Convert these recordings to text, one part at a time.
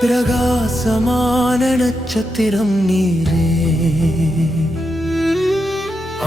பிரகாசமான நட்சத்திரம் நீரே.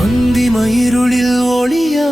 அந்திம இருளில் ஒளியா.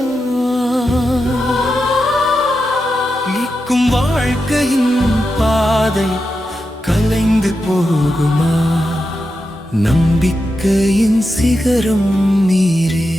நிற்கும் வாழ்க்கையின் பாதை கலைந்து போகுமா? நம்பிக்கையின் சிகரம் நீரே.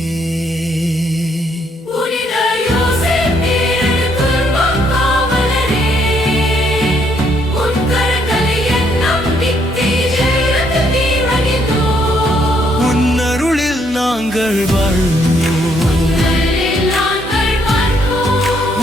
நாங்கள் வாழ்வோம்.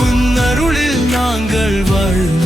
உன் அருளில் நாங்கள் வாழ்வோம்.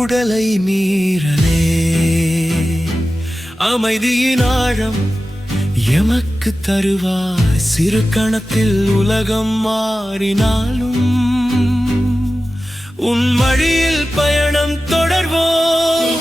உடலை மீறலே. அமைதியின் ஆழம் எமக்கு தருவாய் சிறு கணத்தில் உலகம் மாறினாலும் உன் வழியில் பயணம் தொடர்வோம்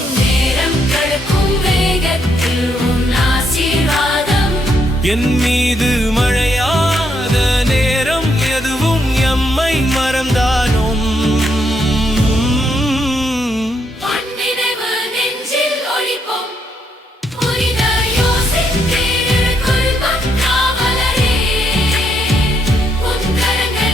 என் மீது மழைய